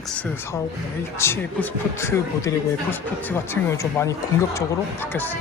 X450H F스포트 모델이고 F스포트 같은 경우는 좀 많이 공격적으로 바뀌었어요.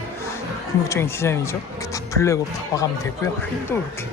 공격적인 디자인이죠. 이렇게 다 블랙으로 다 마감이 되고요. 휠도 이렇게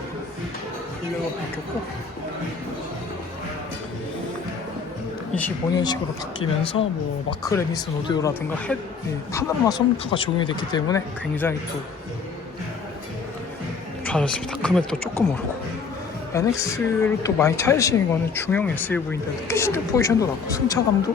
블랙으로 바뀌었고 25년식으로 바뀌면서 뭐 마크 레니슨 오디오라든가 헤드, 이 파노라마 썬루프가 적용이 됐기 때문에 굉장히 또 좋아졌습니다. 금액도 조금 오르고 NX를 또 많이 찾으시는 거는 중형 SUV인데 시트 포지션도 낮고 승차감도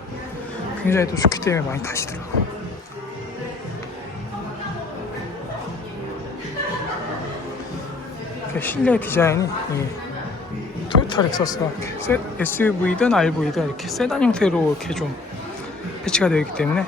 굉장히 또 좋기 때문에 많이 타시더라고요. 실내 디자인이 이 토요타 렉서스가 SUV든 RV든 이렇게 세단 형태로 이렇게 좀 배치가 되어 있기 때문에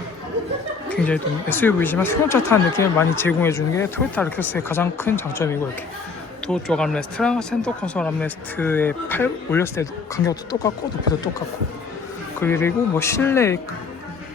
굉장히 좀 SUV지만 승용차 타는 느낌을 많이 제공해 주는 게 토요타 렉서스의 가장 큰 장점이고 이렇게 도어 쪽 암레스트랑 센터 콘솔 암레스트의 팔 올렸을 때도 간격도 똑같고 높이도 똑같고 그리고 뭐 실내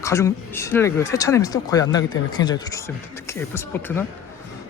가중 실내 그 세차 냄새도 거의 안 나기 때문에 굉장히 또 좋습니다. 특히 F 스포트는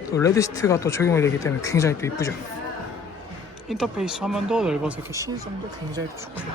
또 레드 시트가 또 적용이 되기 때문에 굉장히 또 이쁘죠. 인터페이스 화면도 넓어서 이렇게 시선도 굉장히 좋고요.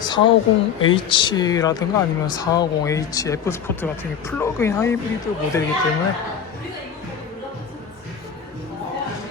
450H라든가 아니면 450H F 스포트 같은 게 플러그인 하이브리드 모델이기 때문에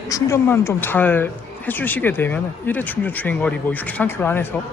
충전만 좀 잘 해주시게 되면 1회 충전 주행거리 뭐 63km 안에서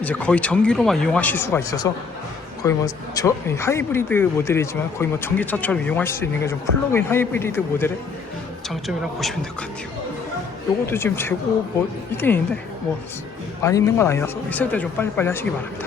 이제 거의 전기로만 이용하실 수가 있어서 거의 뭐 저 하이브리드 모델이지만 거의 뭐 전기차처럼 이용하실 수 있는 게 좀 플러그인 하이브리드 모델의 장점이라고 보시면 될 것 같아요. 요것도 지금 재고 뭐 있긴 있는데 뭐 많이 있는 건 아니라서 있을 때 좀 빨리빨리 하시기 바랍니다.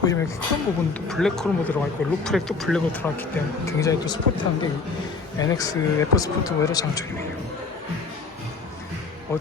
보시면 이렇게 크롬 부분도 블랙 크롬으로 들어가 있고 루프렉도 블랙으로 들어가 있기 때문에 굉장히 또 스포티한 게 이 NX F 스포트 모델의 장점이에요. 어,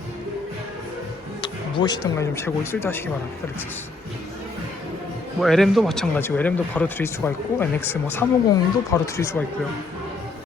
무엇이든 간에 좀 재고 있을 때 하시기 바랍니다. 렉서스. 뭐 LM도 마찬가지고 LM도 바로 드릴 수가 있고 NX 뭐 350도 바로 드릴 수가 있고요.